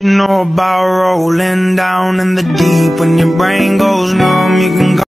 You know about rolling down in the deep when your brain goes